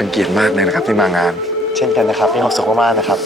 เป็นเกียรติมากเลยนะครับที่มางาน เช่นกันนะครับมีความสุขมากๆนะครับ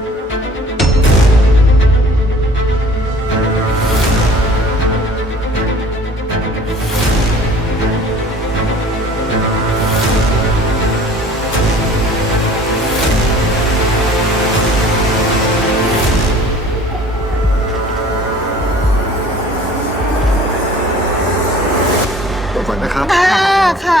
ครับเดี๋ยวก่อนนะครับค่ะ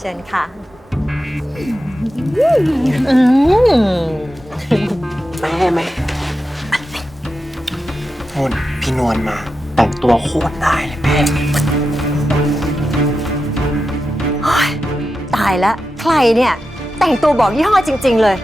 เชิญค่ะแม่แม่นุ่นพี่นวลมา แต่งตัวโคตรได้เลยแม่ตายแล้ว ใครเนี่ย แต่งตัวบอกยี่ห้อจริง ๆ เลย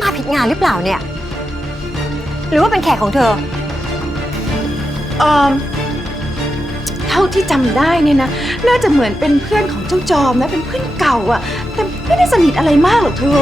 มาผิดงานหรือเปล่าเนี่ย หรือว่าเป็นแขกของเธอ เอ่อเท่าที่จำได้เนี่ยนะ น่าจะเหมือนเป็นเพื่อนของเจ้าจอมนะ เป็นเพื่อนเก่าอะแต่ไม่ได้สนิทอะไรมากหรอกเธอ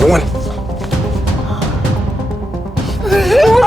นวล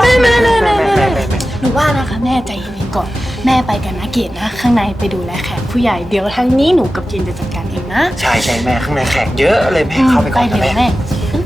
แม่แม่แม่แม่แม่แม่แม่แม่หนูว่านะคะแม่ใจเย็นๆก่อนแม่ ไปกันนะเกดนะ ข้างในไปดูแลแขกผู้ใหญ่เดี๋ยวทางนี้หนูกับเจนจะจัดการเองนะใช่ใช่แม่ข้างในแขกเยอะเลยแม่เข้าไปก่อนนะเดี๋ยวแม่แม่อื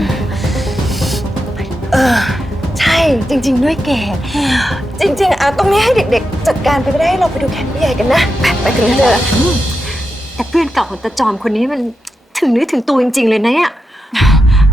มไปแล้วเออใช่จริง ๆ ด้วยแกจริง ๆอะตรงนี้ให้เด็กๆ จัดการไปก็ได้เราไปดูแขกผู้ใหญ่กันนะไปไปถึงเถอะแต่เพื่อนเก่าของตาจอมคนนี้มันถึงเนื้อถึงตัวจริง ๆ เลยนะเนี่ย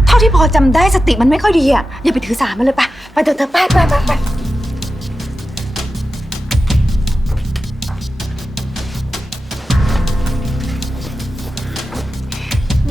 เท่าที่พอจำได้สติมันไม่ค่อยดีอะอย่าไปถือสามันเลยไปไปเถอะเถอะไปไปไปไป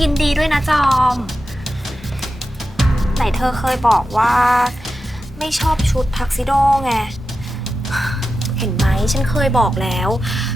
ยินดีด้วยนะจอม ไหนเธอเคยบอกว่า ไม่ชอบชุดทักซิโดไง เห็นไหมฉันเคยบอกแล้ว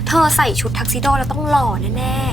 เธอใส่ชุดทักซิโดแล้วต้องหล่อแน่ๆ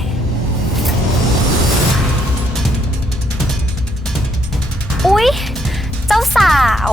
อุ๊ย เจ้าสาว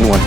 นวล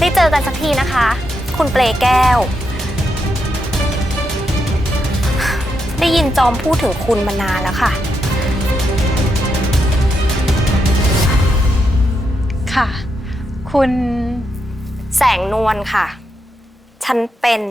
ได้เจอกันสักทีนะคะ คุณเปลแก้ว ได้ยินจอมพูดถึงคุณมานานแล้วค่ะ ค่ะ คุณแสงนวลค่ะ ฉันเป็น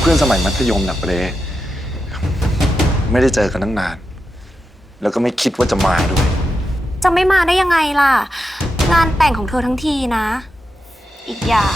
เพื่อนสมัยมัธยมนะเปรไม่ได้เจอกันตั้งนาน แล้วก็ไม่คิดว่าจะมาด้วย จะไม่มาได้ยังไงล่ะ งานแต่งของเธอทั้งทีนะ อีกอย่าง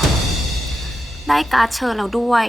ได้การ์ดเชิญเราด้วย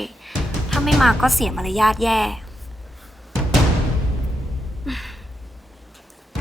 ถ้าไม่มาก็เสียมารยาทแย่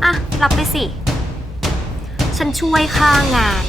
อะ รับไปสิ ฉันช่วยค่างาน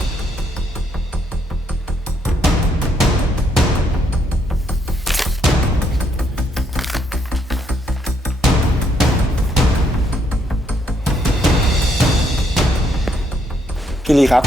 พี่ลีครับ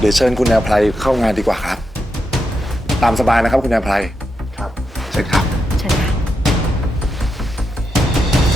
เดี๋ยวเชิญคุณแนวไพรเข้างานดีกว่าครับ ตามสบายนะครับคุณแนวไพรครับเชิญครับเชิญค่ะ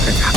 เชิญครับ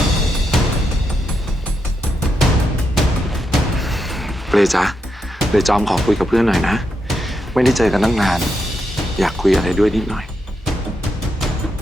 เปรจ๊ะเดี๋ยวจอมขอคุยกับเพื่อนหน่อยนะ ไม่ได้เจอกันตั้งนาน อยากคุยอะไรด้วยนิดหน่อย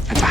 นะจ๊ะ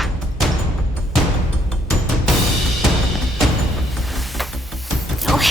โอ้ย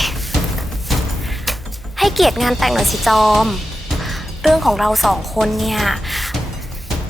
ให้เกียรติงานแต่งหน่อยสิจอม เรื่องของเราสองคนเนี่ย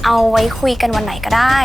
เอาไว้คุยกันวันไหนก็ได้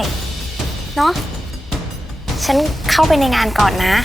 เนาะฉันเข้าไปในงานก่อนนะ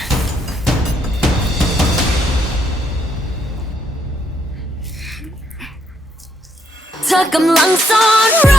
เธอกำลังซ่อนรัก